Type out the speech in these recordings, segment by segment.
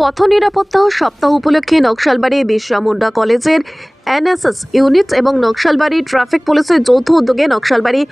পথ নিরাপত্তা সপ্তাহ উপলক্ষে নকশালবাড়ি বিরসা মুন্ডা কলেজের এনএসএস ইউনিট এবং নকশালবাড়ি ট্রাফিক পুলিশের যৌথ উদ্যোগে নকশালবাড়ি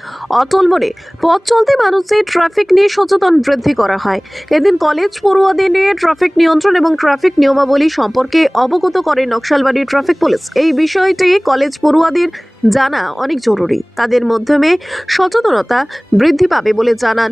অটল মোড়ে পথ চলতে মানুষের ট্রাফিক নিয়ে সচেতন বৃদ্ধি করা হয়। এদিন কলেজ পড়ুয়াদের নিয়ে ট্রাফিক নিয়ন্ত্রণ এবং ট্রাফিক নিয়মাবলী সম্পর্কে অবগত করে নকশালবাড়ি ট্রাফিক পুলিশ। এই বিষয়টি কলেজ পড়ুয়াদের জানা অনেক জরুরি। তাদের মাধ্যমে সচেতনতা বৃদ্ধি পাবে বলে জানান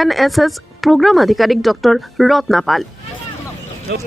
এনএসএস প্রোগ্রাম আধিকারিক doctor Ratna Pal. Road safety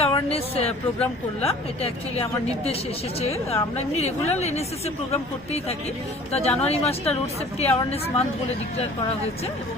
awareness programme করলাম। এটা অ্যাকচুয়ালি আমার নির্দেশ এসেছে। আমরা এমনি রেগুলার এনএসএস এ প্রোগ্রাম করতেই থাকি। তা জানুয়ারি মাসটা রোড সেফটি অ্যাওয়ারনেস মান্থ বলে ডিক্লেয়ার করা হয়েছে এবং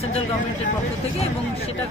সেন্ট্রাল গভর্নমেন্টের পক্ষ থেকে এবং সেটা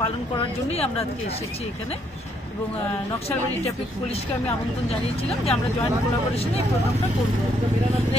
পালন করার জন্যই আমরা আজকে এসেছি এখানে। এবং নকশালবাড়ি ট্রাফিক পুলিশকে আমি আমন্ত্রণ জানিয়েছিলাম যে আমরা জয়েন্ট কোলাবোরেশনে এই প্রোগ্রামটা করব।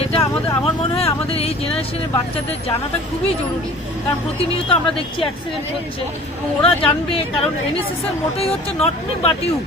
এটা আমাদের আমার মনে হয় আমাদের এই জেনারেশনের বাচ্চাদের জানাটা খুবই জরুরি। কারণ প্রতিনিয়ত আমরা দেখছি অ্যাক্সিডেন্ট হচ্ছে। এবং ওরা জানবে কারণ এনএসএসের মোটেই হচ্ছে নট মি বাট ইউ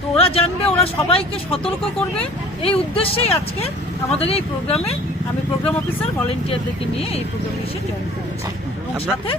তো ওরা জানবে ওরা সবাইকে সতর্ক করবে। এই উদ্দেশ্যেই আজকে আমাদের এই প্রোগ্রামে আমি প্রোগ্রাম অফিসার ভলেন্টিয়ারদেরকে নিয়ে এই প্রোগ্রামে এসে জয়েন করেছি। এবং সাথে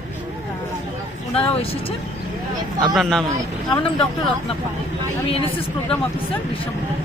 ওনারাও এসেছেন। আপনার নাম? আমার নাম ডক্টর রত্না পাল। আমি এনএসএস প্রোগ্রাম অফিসার বিশ্বমন্ডল